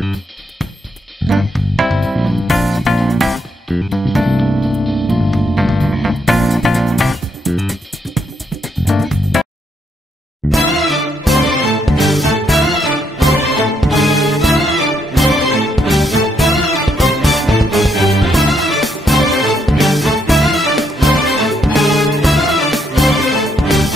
Try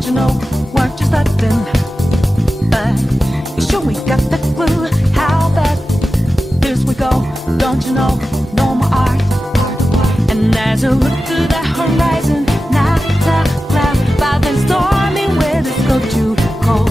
Don't you know what you're stepping back? Sure, we got the clue how bad this we go. Don't you know? No more art. And as you look to that horizon, not the clouds, but then stormy where it's go too cold.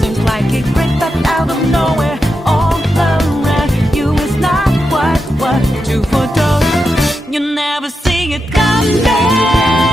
Seems like it crept up out of nowhere, all around you. It's not what what you foretold. You never see it coming.